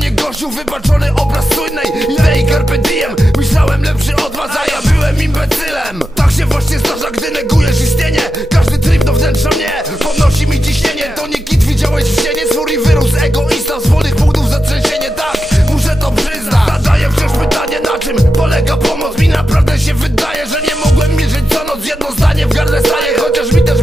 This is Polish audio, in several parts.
mnie gościł wybaczony obraz słynnej idei Carpe Diem Myślałem lepszy od was, a ja byłem imbecylem. Tak się właśnie zdarza, gdy negujesz istnienie. Każdy tryb do wnętrza mnie podnosi mi ciśnienie. To nie kit widziałeś w ścienie, swój wyrósł egoista Z wolnych punktów zatrzęsienie, tak, muszę to przyznać. Zadaję wciąż pytanie, na czym polega pomoc? Mi naprawdę się wydaje, że nie mogłem milczeć co noc. Jedno zdanie w gardle staje, chociaż mi też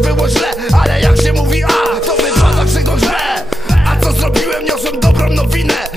było źle. Ale jak się mówi A, to wypada krzyknąć B A co zrobiłem? Niosłem dobrą nowinę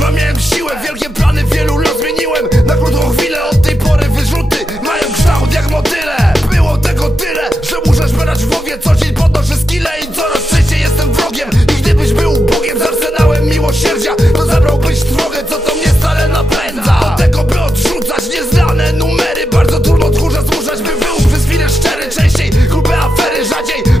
miałem siłę Wielkie plany wielu los zmieniłem. Na krótką chwilę od tej pory wyrzuty Mają kształt jak motyle. Było tego tyle, że muszę szperać w głowie Co dzień podnoszę skille i coraz częściej jestem wrogiem. I gdybyś był Bogiem z arsenałem miłosierdzia To zabrałbyś trwogę, co to mnie stale napędza. Do tego by odrzucać nieznane numery Bardzo trudno tchórza zmuszać, by był przez chwilę szczery Częściej grube afery, rzadziej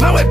małe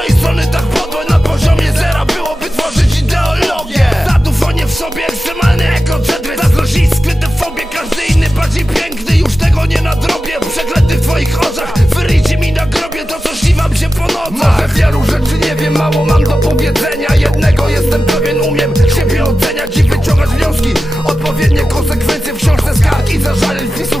oceniać i wyciągać wnioski. Odpowiednie konsekwencje w książce skarg i zażaleń wpisów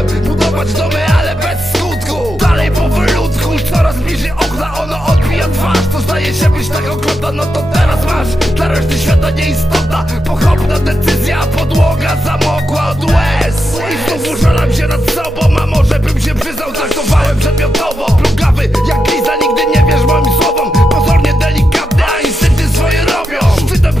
domy, ale bez skutku. Dalej powolutku, coraz bliżej okna. Ono odbija twarz, to zdaje się być tak okropna No to teraz masz, dla reszty świata nieistotna. Pochopna decyzja, podłoga zamokła od łez. I znów uszalam się nad sobą A może bym się przyznał, traktowałem przedmiotowo. Plugawy jak gliza, nigdy nie wierz moim słowom. Pozornie delikatne, a instynkty swoje robią. Szczytem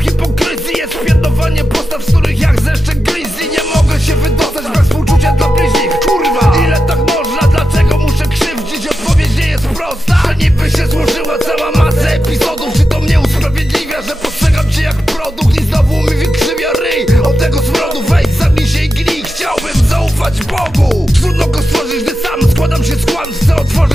hipokryzji jest piętnowanie postaw, z których jak zeszczę grizzly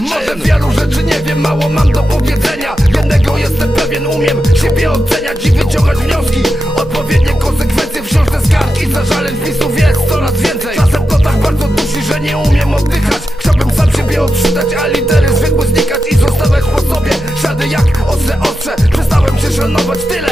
Może wielu rzeczy nie wiem, mało mam do powiedzenia. Jednego jestem pewien, umiem siebie oceniać i wyciągać wnioski. Odpowiednie konsekwencje wciąż te skarg i zażaleń wpisów jest coraz więcej. Czasem to tak bardzo dusi, że nie umiem oddychać. Chciałbym sam siebie odczytać, a litery zwykły znikać I zostawiać po sobie. Ślady jak ostrze ostrze Przestałem się szanować tyle